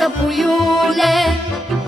acasă, puiule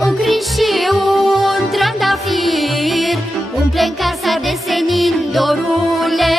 Un crin și un trandafir Umple în casa de senin, dorule.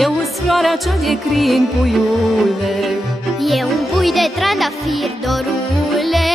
Eu sunt floarea cea de crin, puiule. E un pui de trandafir, dorule.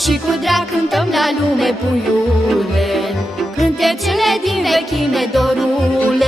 Și cu drag cântăm la lume, puiule. Cântecele din vechime, dorule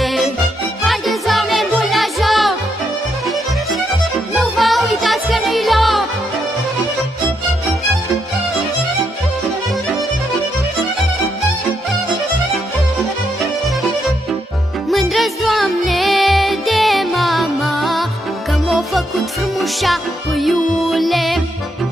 făcut frumușa, puiule.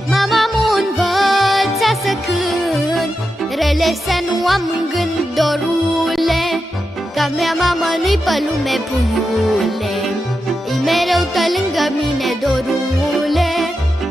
Mama m-a învățat să cânt Rele să nu am în gând, dorule. Ca mea mamă nu-i pe lume, puiule. E mereu tă lângă mine, dorule.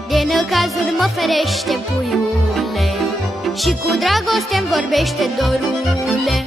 De năcazuri mă ferește, puiule. Și cu dragoste-mi vorbește, dorule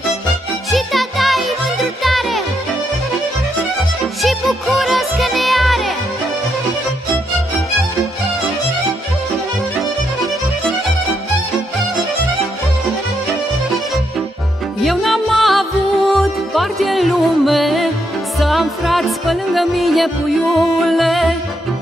am frați pe lângă mine, puiule.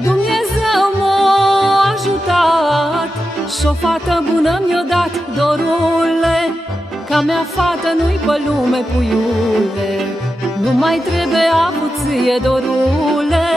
Dumnezeu m-a ajutat Și o fată bună mi-a dat, dorule. Ca mea fată nu-i pe lume, puiule Nu mai trebuie avuție, dorule.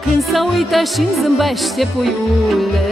Când se uită și-mi zâmbește, puiule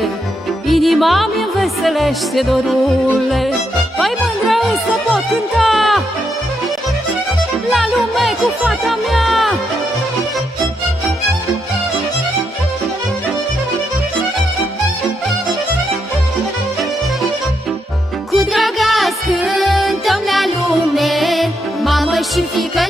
Inima mi înveselește, dorule. Păi mândră să pot cânta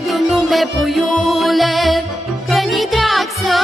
de un nume, puiule Că ni drag să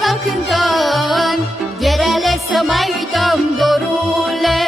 vă cântăm. Ierele să mai uităm, dorule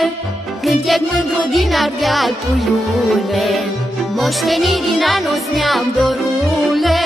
Cântec mândru din Ardeal, puiule. Moștenii din anul neam, dorule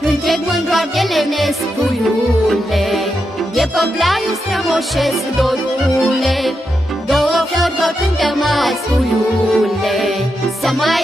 Cântec mândru ardelenesc, puiule. De pe blaiul strămoșesc, dorule Două flori vă cântăm azi, puiule. Să mai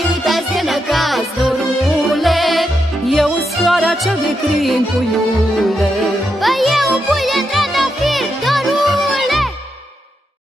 prin puiule